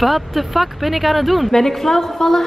Wat de fuck ben ik aan het doen? Ben ik flauw gevallen?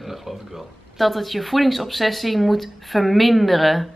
Ja, dat geloof ik wel. Dat het je voedingsobsessie moet verminderen.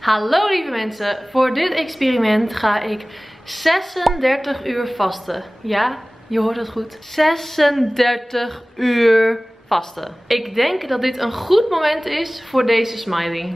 Hallo lieve mensen, voor dit experiment ga ik 36 uur vasten. Ja, je hoort het goed. 36 uur vasten. Ik denk dat dit een goed moment is voor deze smiley.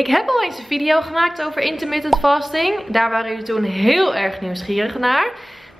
Ik heb al eens een video gemaakt over intermittent fasting. Daar waren jullie toen heel erg nieuwsgierig naar.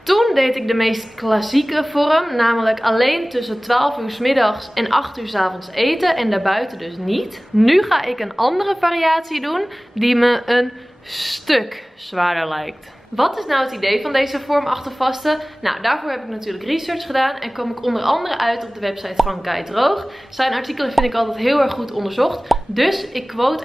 Toen deed ik de meest klassieke vorm, namelijk alleen tussen 12 uur middags en 8 uur s avonds eten en daarbuiten dus niet. Nu ga ik een andere variatie doen die me een stuk zwaarder lijkt. Wat is nou het idee van deze vorm achter vasten? Nou, daarvoor heb ik natuurlijk research gedaan en kom ik onder andere uit op de website van Guy Droog. Zijn artikelen vind ik altijd heel erg goed onderzocht. Dus ik quote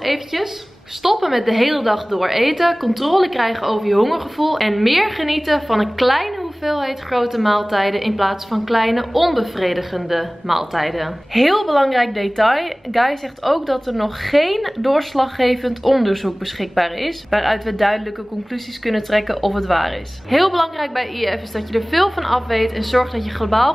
eventjes. Stoppen met de hele dag door eten, controle krijgen over je hongergevoel en meer genieten van een kleine hoeveelheid grote maaltijden in plaats van kleine onbevredigende maaltijden. Heel belangrijk detail, Guy zegt ook dat er nog geen doorslaggevend onderzoek beschikbaar is, waaruit we duidelijke conclusies kunnen trekken of het waar is. Heel belangrijk bij IF is dat je er veel van af weet en zorgt dat je globaal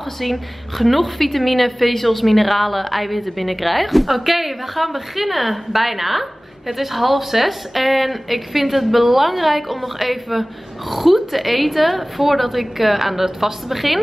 gezien genoeg vitamine, vezels, mineralen, eiwitten binnenkrijgt. Oké, we gaan beginnen bijna. Het is half zes en ik vind het belangrijk om nog even goed te eten voordat ik uh, aan het vasten begin.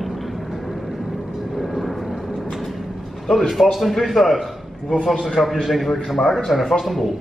Dat is vast een vliegtuig. Hoeveel vaste grapjes denk je dat ik ga maken? Het zijn er vast een boel.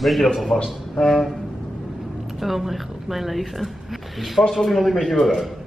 Weet je dat alvast? Uh, oh mijn god, mijn leven. Er is vast wel iemand die met je wil ruiken.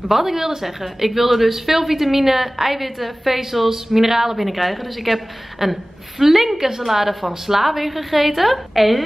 Wat ik wilde zeggen. Ik wilde dus veel vitamine, eiwitten, vezels, mineralen binnenkrijgen. Dus ik heb een flinke salade van sla weer gegeten. En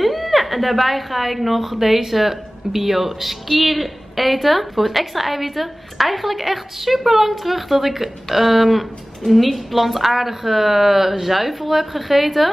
daarbij ga ik nog deze bio skier eten. Voor het extra eiwitten. Het is eigenlijk echt super lang terug dat ik um, niet plantaardige zuivel heb gegeten.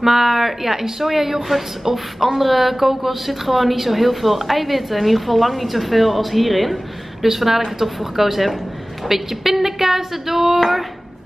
Maar ja, in sojayoghurt of andere kokos zit gewoon niet zo heel veel eiwitten. In ieder geval lang niet zoveel als hierin. Dus vandaar dat ik er toch voor gekozen heb. Beetje pindakaas erdoor.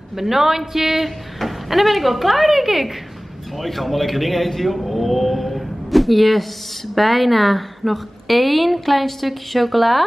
Banaantje. En dan ben ik wel klaar denk ik. Oh, ik ga allemaal lekkere dingen eten hier. Oh. Yes, bijna. Nog één klein stukje chocola.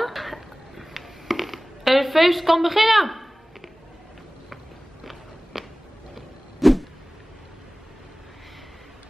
En het feest kan beginnen.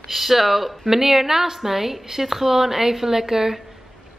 Zo, meneer naast mij zit gewoon even lekker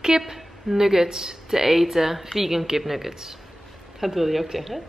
kip nuggets te eten. Vegan kip nuggets. Dat wil je ook zeggen.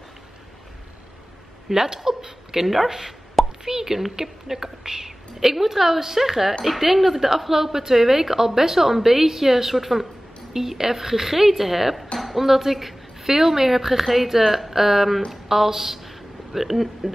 Let op, kinders. Vegan kip nuggets. Ik moet trouwens zeggen, ik denk dat ik de afgelopen twee weken al best wel een beetje een soort van IF gegeten heb. Omdat ik veel meer heb gegeten um, als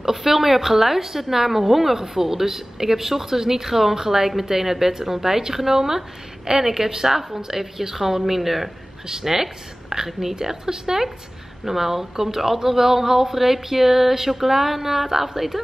of veel meer heb geluisterd naar mijn hongergevoel. Dus ik heb ochtends niet gewoon gelijk meteen uit bed een ontbijtje genomen. En ik heb s'avonds eventjes gewoon wat minder gesnackt. Eigenlijk niet echt gesnackt. Normaal komt er altijd nog wel een half reepje chocola na het avondeten.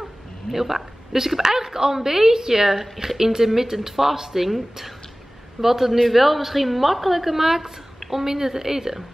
Heel vaak. Dus ik heb eigenlijk al een beetje intermittent fasting. Wat het nu wel misschien makkelijker maakt om minder te eten.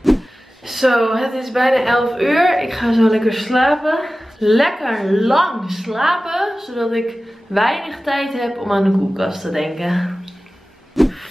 Zo, het is bijna 11 uur. Ik ga zo lekker slapen lekker lang slapen. Zodat ik weinig tijd heb om aan de koelkast te denken.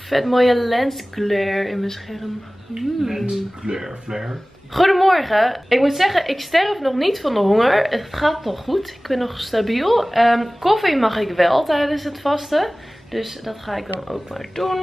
Vet mooie lenskleur in mijn scherm. Mm. Lenskleur, flare. Goedemorgen. Ik moet zeggen, ik sterf nog niet van de honger. Het gaat nog goed. Ik ben nog stabiel. Um, koffie mag ik wel tijdens het vasten. Dus dat ga ik dan ook maar doen.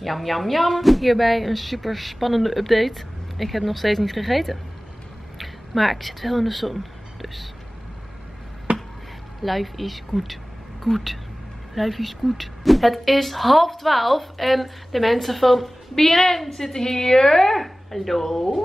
Jam, jam, jam. Hierbij een super spannende update. Ik heb nog steeds niet gegeten. Maar ik zit wel in de zon. Dus. Life is goed. Goed. Life is goed. Het is half twaalf. En de mensen van BNN zitten hier. Hallo.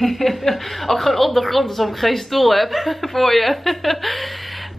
ook gewoon op de grond alsof ik geen stoel heb voor je.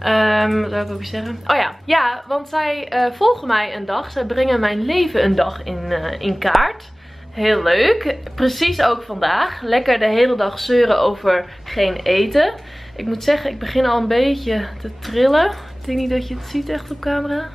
Um, wat zou ik ook zeggen? Oh ja, ja, want zij uh, volgen mij een dag. Zij brengen mijn leven een dag in, uh, in kaart. Heel leuk. Precies ook vandaag. Lekker de hele dag zeuren over geen eten. Ik moet zeggen, ik begin al een beetje te trillen. Ik denk niet dat je het ziet echt op camera.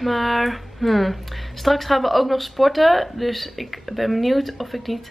Maar hmm. straks gaan we ook nog sporten. Dus ik ben benieuwd of ik niet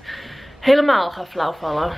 helemaal ga flauwvallen.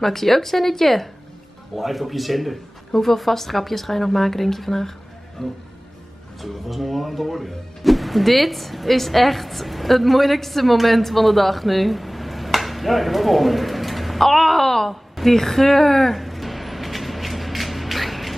Maar ik zie ook zendetje. Live op je zender. Hoeveel vastgrapjes ga je nog maken denk je vandaag? Oh. zullen vast nog wel een aantal worden. Dit is echt het moeilijkste moment van de dag nu. Ja, ik heb ook wel honger. Oh, die geur.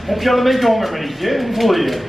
Heb je al een beetje honger, Marietje? Hoe voel je je?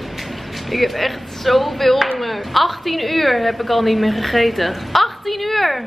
Ik heb echt zoveel honger. 18 uur heb ik al niet meer gegeten. 18 uur!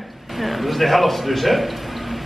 Dat is de helft dus, hè?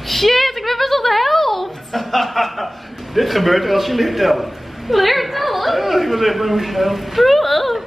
Shit, ik ben best op de helft! Dit gebeurt er als je leert tellen. Leer tellen! Ja, ik was even emotioneel. Waarom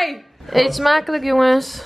mij? Eet smakelijk, jongens.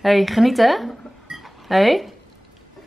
hey, geniet hè? hey?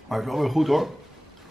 Maar het is wel weer goed hoor.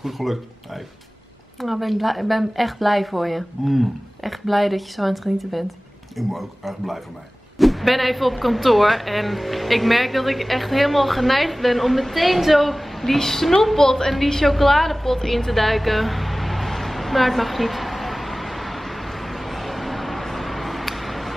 Goed gelukt. Nee. Nou, ben ik, blij- ik ben echt blij voor je. Mm. Echt blij dat je zo aan het genieten bent. Ik ben ook erg blij voor mij. Ik ben even op kantoor en ik merk dat ik echt helemaal geneigd ben om meteen zo die snoeppot en die chocoladepot in te duiken. Maar het mag niet.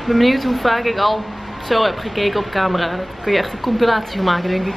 Ik ben benieuwd hoe vaak ik al zo heb gekeken op camera. Daar kun je echt een compilatie van maken, denk ik.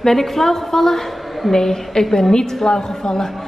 Ben ik flauw gevallen? Nee, ik ben niet flauw gevallen.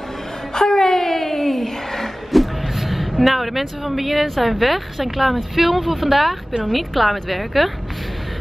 Nou, de mensen van BNN zijn weg. Zijn klaar met filmen voor vandaag. Ik ben nog niet klaar met werken.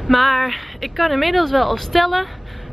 Maar ik kan inmiddels wel al stellen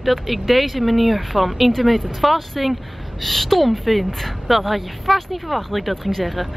dat ik deze manier van intermittent fasting stom vind. Dat had je vast niet verwacht dat ik dat ging zeggen.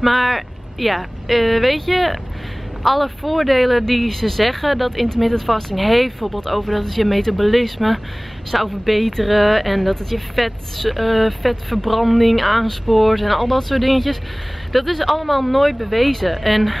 Maar ja, eh, weet je, alle voordelen die ze zeggen dat intermittent fasting heeft. Bijvoorbeeld over dat het je metabolisme zou verbeteren. En dat het je vet, eh, vetverbranding aanspoort. En al dat soort dingetjes. Dat is allemaal nooit bewezen. En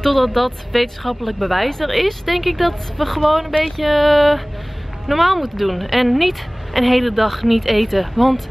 totdat dat wetenschappelijk bewijs er is, denk ik dat we gewoon een beetje eh, normaal moeten doen. En niet een hele dag niet eten. Want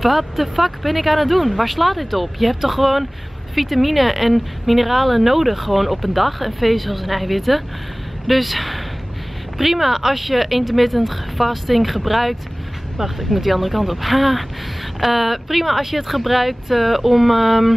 wat de fuck ben ik aan het doen? Waar slaat dit op? Je hebt toch gewoon vitamine en mineralen nodig gewoon op een dag. En vezels en eiwitten. Dus prima als je intermittent fasting gebruikt. Wacht, ik moet die andere kant op. Ha. Eh, prima als je het gebruikt eh, om, ehm,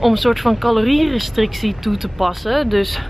om een soort van calorierestrictie toe te passen. Dus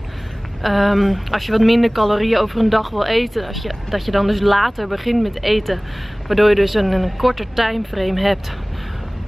ehm, als je wat minder calorieën over een dag wil eten, als je, dat je dan dus later begint met eten. Waardoor je dus een, een korter timeframe hebt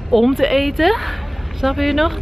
om te eten. Snap je nog?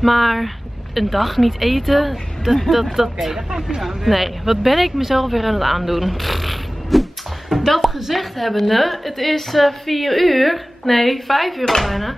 Maar een dag niet eten, dat, dat, dat... Nee, wat ben ik mezelf weer aan het aandoen? Dat gezegd hebbende, het is 4 uur. Nee, 5 uur al bijna.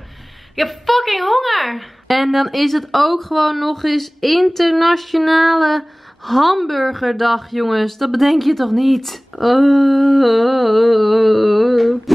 Ik heb fucking honger! En dan is het ook gewoon nog eens internationale hamburgerdag, jongens. Dat bedenk je toch niet? Oh.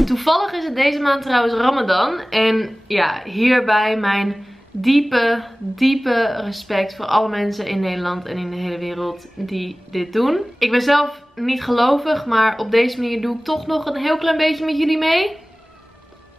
Toevallig is het deze maand trouwens Ramadan. En ja, hierbij mijn diepe, diepe respect voor alle mensen in Nederland en in de hele wereld die dit doen. Ik ben zelf niet gelovig, maar op deze manier doe ik toch nog een heel klein beetje met jullie mee.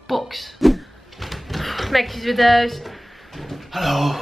Box. Mekjes weer thuis. Hallo.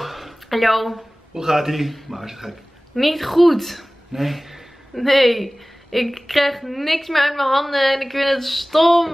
Hallo. Hoe gaat ie? Maar ze gek. Niet goed. Nee. Nee. Ik krijg niks meer uit mijn handen en ik vind het stom.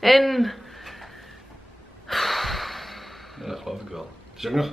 En Ja, dat geloof ik wel. Het is ook nog...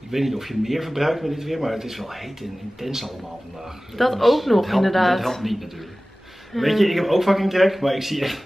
Ik weet niet of je meer verbruikt met dit weer, maar het is wel heet en intens allemaal vandaag. Dus Dat ook nog, helpt- inderdaad. Dat helpt niet natuurlijk. Weet je, ik heb ook fucking trek, maar ik zie echt...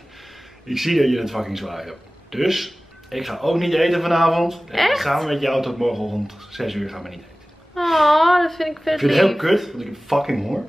Ik zie dat je het fucking zwaar hebt. Dus, ik ga ook niet eten vanavond. Echt? Gaan we met jou tot morgenochtend 6 uur gaan we niet eten. Oh, dat vind ik vet Ik vind het heel kut, want ik heb fucking honger.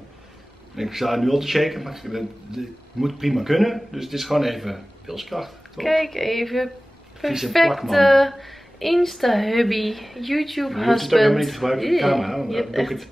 Ik sta nu al te shaken, maar het moet prima kunnen. Dus het is gewoon even wilskracht. toch? Kijk even. Perfecte. Insta-hubby. YouTube Maar je hoeft het ook helemaal niet gebruiken voor de camera, want daar doe, ik het,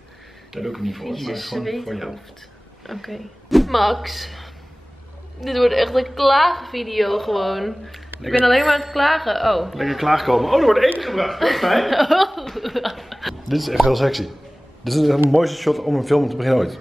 daar doe ik het niet voor. Maar gewoon voor jou. Oké. Max. Dit wordt echt een klaagvideo gewoon. Ik ben alleen maar aan het klagen. Oh. lekker klaarkomen. Oh, er wordt eten gebracht. Dat is fijn. Dit is echt heel sexy. Dit is het mooiste shot om een film te beginnen ooit.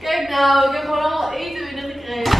Kijk nou, ik heb gewoon allemaal eten binnengekregen.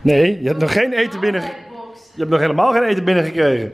Nee, je hebt nog geen eten binnen. Box. Je hebt nog helemaal geen eten binnengekregen.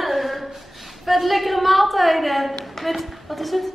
Vet lekkere maaltijden. Met, wat is het?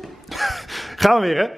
Gaan we weer, hè?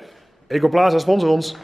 Ecoplaza sponsor ons.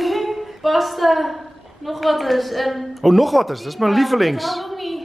Pasta. Nog wat eens. En Oh, nog wat eens. Dat is mijn lievelings. Dat ook niet.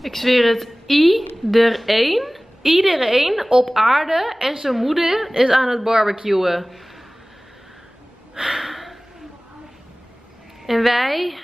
Ik zweer het, iedereen, iedereen op aarde en zijn moeder is aan het barbecuen. En wij,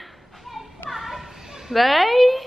wij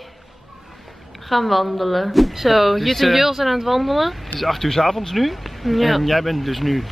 gaan wandelen. Zo, Jut en eh, Jul zijn aan het wandelen. Het is 8 uur s avonds nu. Ja. En jij bent dus nu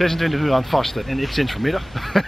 26 uur aan het vasten. En ik sinds vanmiddag.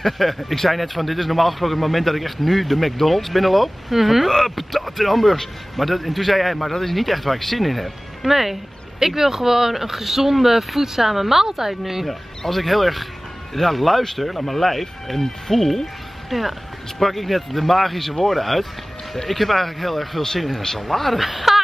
ik zei net van dit is normaal gesproken het moment dat ik echt nu de McDonald's binnenloop. Mhm. Van, uh, patat en hamburgers. Maar dat, en toen zei hij, maar dat is niet echt waar ik zin in heb. Nee, ik wil gewoon een gezonde, voedzame maaltijd nu. Ja. Als ik heel erg ja, luister naar mijn lijf en voel, Ja. sprak ik net de magische woorden uit. Ja, ik heb eigenlijk heel erg veel zin in een salade.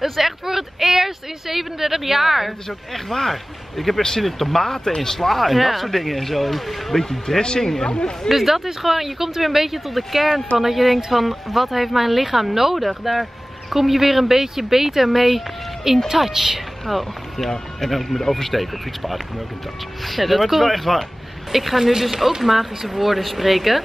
Dat is echt voor het eerst in 37 En jaar. dat is ook echt waar. Ik heb echt zin in tomaten en sla en Ja. dat soort dingen en zo. Een beetje dressing. En... Dus dat is gewoon, je komt er weer een beetje tot de kern van dat je denkt van wat heeft mijn lichaam nodig? Daar kom je weer een beetje beter mee in touch. Oh, Ja, en ook met oversteken op fietspaden kom je ook in touch. ja, Ja, maar dat het is wel komt. echt waar. Ik ga nu dus ook magische woorden spreken.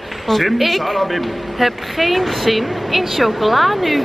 Want Sim, ik salabim. heb geen zin in chocola nu.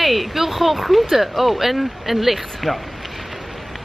Nee, ik wil gewoon groenten. Oh, en, en licht. Ja.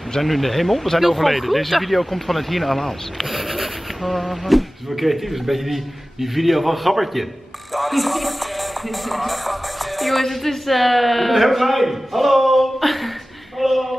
We zijn nu in de hemel, we zijn overleden. Deze video komt van het hiernamaals. Het is wel creatief, het is een beetje die, die video van Gabbertje. Jongens, het is... eh, Heel klein. Hallo.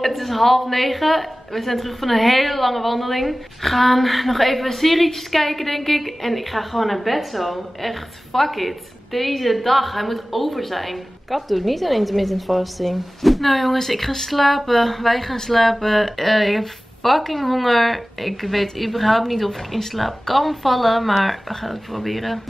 Het is half negen. We zijn terug van een hele lange wandeling. We gaan nog even serietjes kijken, denk ik. En ik ga gewoon naar bed zo. Echt, fuck it. Deze dag, hij moet over zijn. Kat doet niet aan intermittent fasting. Nou jongens, ik ga slapen. Wij gaan slapen. Eh, ik heb fucking honger. Ik weet überhaupt niet of ik in slaap kan vallen. Maar we gaan het proberen.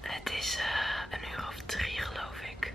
Het is eh, een uur of drie, geloof ik.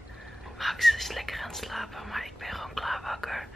Max is lekker aan het slapen, maar ik ben gewoon klaar wakker.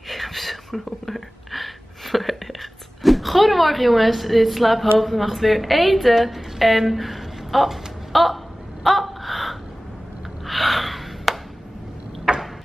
Ik Maar echt. Goedemorgen jongens. Dit slaaphoofd mag weer eten. En... Oh, oh, oh.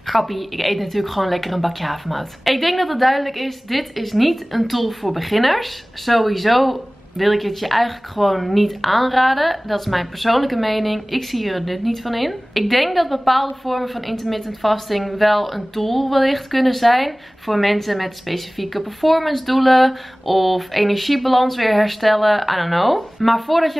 Grappie, ik eet natuurlijk gewoon lekker een bakje havermout. Ik denk dat het duidelijk is, dit is niet een tool voor beginners. Sowieso wil ik het je eigenlijk gewoon niet aanraden. Dat is mijn persoonlijke mening. Ik zie er het nut niet van in. Ik denk dat bepaalde vormen van intermittent fasting wel een tool wellicht kunnen zijn. Voor mensen met specifieke performance doelen. Of energiebalans weer herstellen. I don't know. Maar voordat je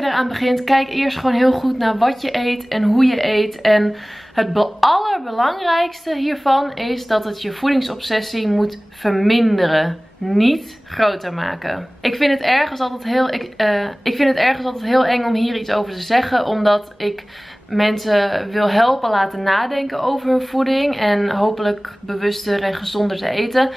eraan begint, kijk eerst gewoon heel goed naar wat je eet en hoe je eet. En het be- allerbelangrijkste hiervan is dat het je voedingsobsessie moet verminderen. Niet groter maken. Ik vind het ergens altijd heel, ik, eh, ik vind het ergens altijd heel eng om hier iets over te zeggen. Omdat ik mensen wil helpen laten nadenken over hun voeding. En hopelijk bewuster en gezonder te eten.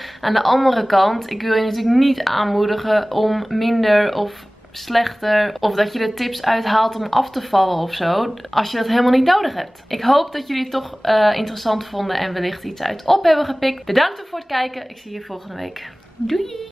Aan de andere kant, ik wil je natuurlijk niet aanmoedigen om minder of slechter of dat je er tips uithaalt om af te vallen of zo, als je dat helemaal niet nodig hebt. Ik hoop dat jullie het toch eh, interessant vonden en wellicht iets uit op hebben gepikt. Bedankt voor het kijken. Ik zie je volgende week. Doei!